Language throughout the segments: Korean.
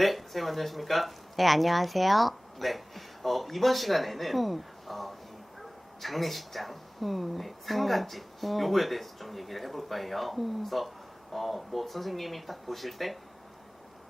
네, 선생님 안녕하십니까? 네, 안녕하세요. 네, 어, 이번 시간에는 음, 어, 이 장례식장, 음, 네, 상가집 음. 요거에 대해서 좀 얘기를 해볼 거예요. 음. 그래서 어, 뭐 선생님이 딱 보실 때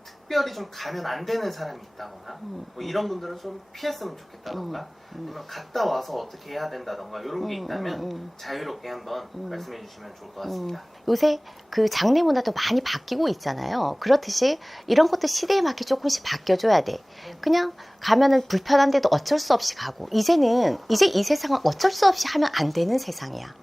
특별히 좀 가면 안 되는 사람이 있다거나 음, 뭐 이런 분들은 좀 피했으면 좋겠다던가 음. 아니면 갔다 와서 어떻게 해야 된다던가 이런 게 음, 있다면 음, 음. 자유롭게 한번 음. 말씀해 주시면 좋을 것 같습니다. 요새 그 장례 문화도 많이 바뀌고 있잖아요. 그렇듯이 이런 것도 시대에 맞게 조금씩 바뀌어줘야 돼. 그냥 가면은 불편한데도 어쩔 수 없이 가고 이제는 이제 이 세상은 어쩔 수 없이 하면 안 되는 세상이야.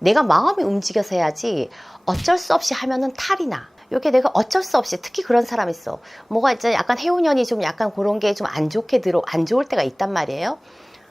내가 마음이 움직여서 해야지 어쩔 수 없이 하면은 탈이 나. 이게 내가 어쩔 수 없이 특히 그런 사람 있어. 뭐가 있잖아. 약간 해운년이 좀 약간 그런 게 좀 안 좋게 들어 안 좋을 때가 있단 말이에요.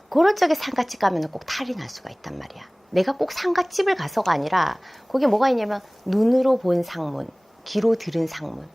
그럴 적에 상가집 가면은 꼭 탈이 날 수가 있단 말이야. 내가 꼭 상가집을 가서가 아니라 거기 뭐가 있냐면 눈으로 본 상문, 귀로 들은 상문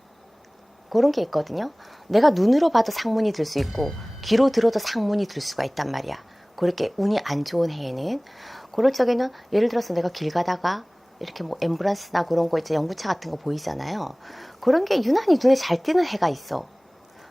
그런 게 있거든요. 내가 눈으로 봐도 상문이 들 수 있고 귀로 들어도 상문이 들 수가 있단 말이야. 그렇게 운이 안 좋은 해에는 그럴 적에는 예를 들어서 내가 길 가다가 이렇게 뭐 앰뷸런스나 그런 거 있죠 연구차 같은 거 보이잖아요. 그런 게 유난히 눈에 잘 띄는 해가 있어.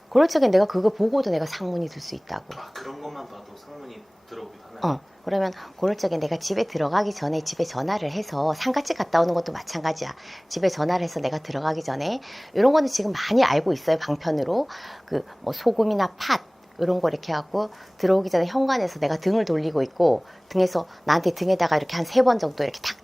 그럴 적에 내가 그거 보고도 내가 상문이 들 수 있다고. 아, 그런 것만 봐도 상문이 들어오기도 하나요? 어, 그러면 그럴 적에 내가 집에 들어가기 전에 집에 전화를 해서 상가집 갔다 오는 것도 마찬가지야. 집에 전화를 해서 내가 들어가기 전에 이런 거는 지금 많이 알고 있어요. 방편으로 그 뭐 소금이나 팥 이런 거 이렇게 하고 들어오기 전에 현관에서 내가 등을 돌리고 있고 등에서 나한테 등에다가 이렇게 한 세 번 정도 이렇게 탁탁탁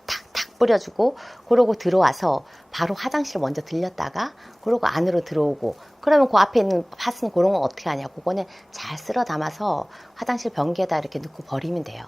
뿌려주고 그러고 들어와서 바로 화장실 먼저 들렸다가 그러고 안으로 들어오고 그러면 그 앞에 있는 팥은 그런 건 어떻게 하냐? 그거는 잘 쓸어 담아서 화장실 변기에다 이렇게 넣고 버리면 돼요.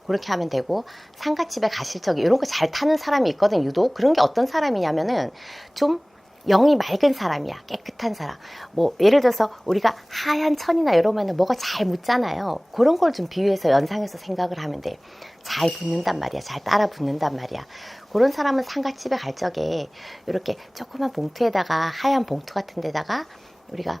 그렇게 하면 되고 상가집에 가실 적에 이런 거 잘 타는 사람이 있거든 유독. 그런 게 어떤 사람이냐면은 좀 영이 맑은 사람이야. 깨끗한 사람. 뭐 예를 들어서 우리가 하얀 천이나 이러면은 뭐가 잘 묻잖아요. 그런 걸 좀 비유해서 연상해서 생각을 하면 돼 잘 붙는단 말이야. 잘 따라 붙는단 말이야. 그런 사람은 상가집에 갈 적에 이렇게 조그만 봉투에다가 하얀 봉투 같은 데다가 우리가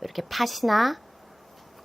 이렇게 팥이나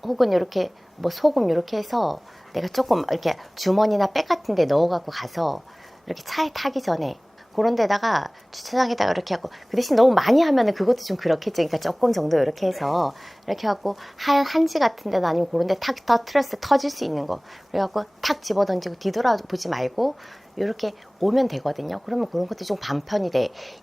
혹은 이렇게 뭐 소금 이렇게 해서 내가 조금 이렇게 주머니나 백 같은 데 넣어 갖고 가서 이렇게 차에 타기 전에 그런 데다가 주차장에다가 이렇게 하고 그 대신 너무 많이 하면은 그것도 좀 그렇겠죠. 그러니까 조금 정도 이렇게 해서 이렇게 하고 하얀 한지 같은 데나 아니면 그런 데 탁 터트렸을 때 터질 수 있는 거. 그래갖고 탁 집어 던지고 뒤돌아보지 말고 이렇게 오면 되거든요. 그러면 그런 것도 좀 방편이 돼.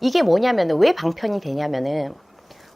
이게 뭐냐면은 왜 방편이 되냐면은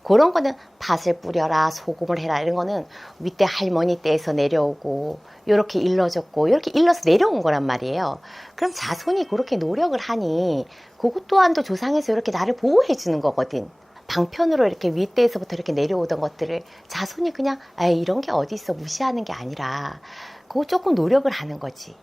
그런 거는 팥을 뿌려라, 소금을 해라 이런 거는 윗대 할머니 때에서 내려오고 이렇게 일러졌고 이렇게 일러서 내려온 거란 말이에요. 그럼 자손이 그렇게 노력을 하니 그것 또한도 조상에서 이렇게 나를 보호해 주는 거거든. 방편으로 이렇게 윗대에서부터 이렇게 내려오던 것들을 자손이 그냥 아 이런 게 어디 있어 무시하는 게 아니라 그거 조금 노력을 하는 거지.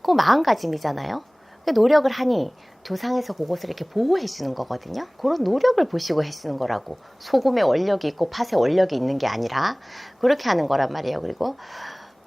그거 마음가짐이잖아요. 그 노력을 하니 조상에서 그것을 이렇게 보호해 주는 거거든요. 그런 노력을 보시고 해 주는 거라고. 소금에 원력이 있고 팥에 원력이 있는 게 아니라 그렇게 하는 거란 말이에요. 그리고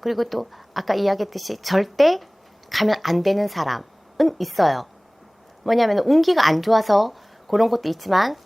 그리고 또 아까 이야기했듯이 절대 가면 안 되는 사람은 있어요. 뭐냐면 운기가 안 좋아서 그런 것도 있지만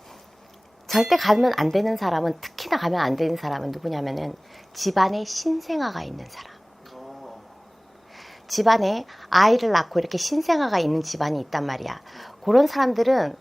절대 가면 안 되는 사람은 특히나 가면 안 되는 사람은 누구냐면은 집안에 신생아가 있는 사람. 어, 집안에 아이를 낳고 이렇게 신생아가 있는 집안이 있단 말이야. 그런 사람들은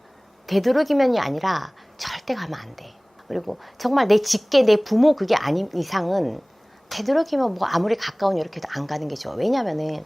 되도록이면이 아니라 절대 가면 안 돼. 그리고 정말 내 직계, 내 부모 그게 아닌 이상은 되도록이면 뭐 아무리 가까운 이렇게 도 안 가는 게 좋아. 왜냐면은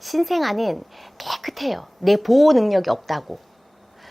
신생아는 깨끗해요. 내 보호 능력이 없다고.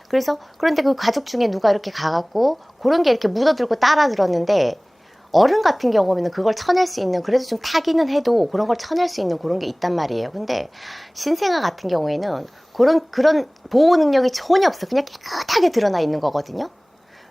그래서 그런데 그 가족 중에 누가 이렇게 가갖고 그런 게 이렇게 묻어들고 따라 들었는데 어른 같은 경우에는 그걸 쳐낼 수 있는 그래도 좀 타기는 해도 그런 걸 쳐낼 수 있는 그런 게 있단 말이에요. 근데 신생아 같은 경우에는 그런 그런 보호 능력이 전혀 없어. 그냥 깨끗하게 드러나 있는 거거든요.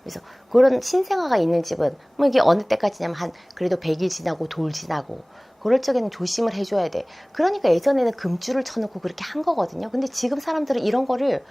그래서 그런 신생아가 있는 집은 뭐 이게 어느 때까지냐면 한 그래도 100일 지나고 돌 지나고 그럴 적에는 조심을 해줘야 돼. 그러니까 예전에는 금줄을 쳐놓고 그렇게 한 거거든요. 근데 지금 사람들은 이런 거를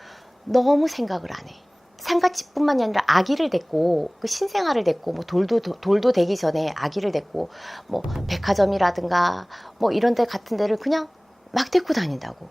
너무 생각을 안 해. 상가집뿐만이 아니라 아기를 데리고 그 신생아를 데리고 뭐 돌도 도- 돌도 되기 전에 아기를 데리고 뭐 백화점이라든가 뭐 이런 데 같은 데를 그냥 막 데리고 다닌다고.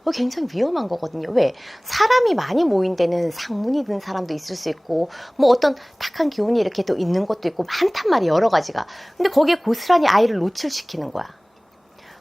그거 굉장히 위험한 거거든요. 왜? 사람이 많이 모인 데는 상문이 든 사람도 있을 수 있고, 뭐 어떤 탁한 기운이 이렇게 또 있는 것도 있고, 많단 말이에요. 여러 가지가. 근데 거기에 고스란히 아이를 노출시키는 거야.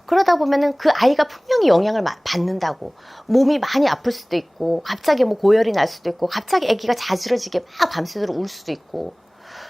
그러다 보면은 그 아이가 분명히 영향을 마- 받는다고. 몸이 많이 아플 수도 있고, 갑자기 뭐 고열이 날 수도 있고, 갑자기 아기가 자지러지게 막 밤새도록 울 수도 있고.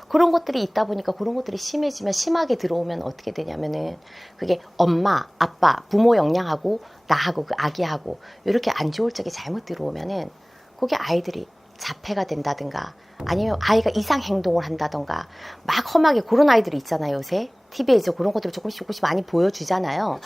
그런 것들이 있다 보니까 그런 것들이 심해지면 심하게 들어오면 어떻게 되냐면은 그게 엄마, 아빠, 부모 영향하고 나하고 그 아기하고 이렇게 안 좋을 적이 잘못 들어오면은 그게 아이들이 자폐가 된다든가 아니면 아이가 이상 행동을 한다던가 막 험하게 그런 아이들이 있잖아요 요새. TV에서 그런 것들을 조금씩 조금씩 많이 보여주잖아요.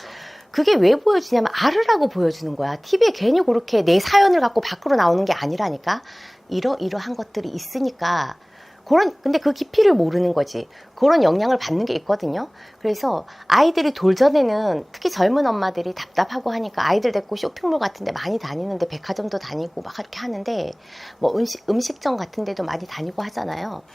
그게 왜 보여주냐면 알으라고 보여주는 거야. TV에 괜히 그렇게 내 사연을 갖고 밖으로 나오는 게 아니라니까. 이러이러한 것들이 있으니까 그런 근데 그 깊이를 모르는 거지. 그런 영향을 받는 게 있거든요. 그래서 아이들이 돌전에는 특히 젊은 엄마들이 답답하고 하니까 아이들 데리고 쇼핑몰 같은 데 많이 다니는데 백화점도 다니고 막 이렇게 하는데 뭐 음식 음식점 같은 데도 많이 다니고 하잖아요.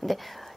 근데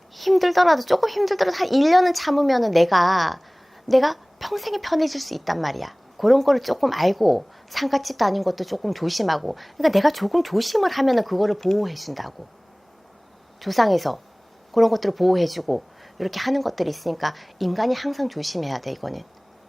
힘들더라도 조금 힘들더라도 한 1년은 참으면은 내가 내가 평생이 편해질 수 있단 말이야. 그런 거를 조금 알고 상가집 다닌 것도 조금 조심하고. 그러니까 내가 조금 조심을 하면은 그거를 보호해 준다고 조상에서 그런 것들을 보호해주고 이렇게 하는 것들이 있으니까 인간이 항상 조심해야 돼 이거는.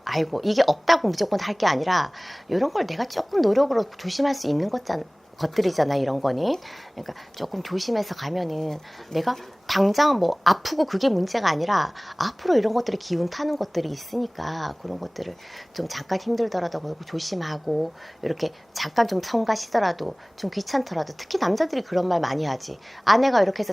알고 이게 없다고 무조건 할 게 아니라 이런 걸 내가 조금 노력으로 조심할 수 있는 것잖, 것들이잖아 이런 거는. 그러니까 조금 조심해서 가면은 내가 당장 뭐 아프고 그게 문제가 아니라 앞으로 이런 것들이 기운 타는 것들이 있으니까 그런 것들을 좀 잠깐 힘들더라도 그거 조심하고 이렇게 잠깐 좀 성가 시더라도 좀 귀찮더라도 특히 남자들이 그런 말 많이 하지. 아내가 이렇게 해서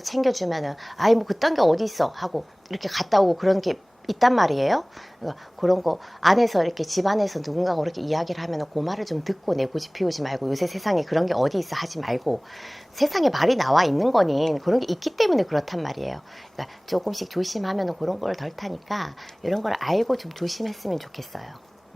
챙겨주면은 아이 뭐 그딴 게 어디 있어? 하고 이렇게 갔다 오고 그런 게 있단 말이에요. 그러니까 그런 거 안에서 이렇게 집안에서 누군가가 그렇게 이야기를 하면 그 말을 좀 듣고 내 고집 피우지 말고 요새 세상에 그런 게 어디 있어 하지 말고 세상에 말이 나와 있는 거는 그런 게 있기 때문에 그렇단 말이에요. 그러니까 조금씩 조심하면 그런 걸 덜 타니까 이런 걸 알고 좀 조심했으면 좋겠어요.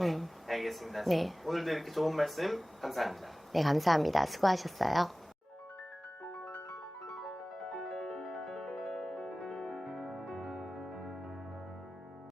음, 알겠습니다. 네. 오늘도 이렇게 좋은 말씀 감사합니다. 네 감사합니다. 수고하셨어요.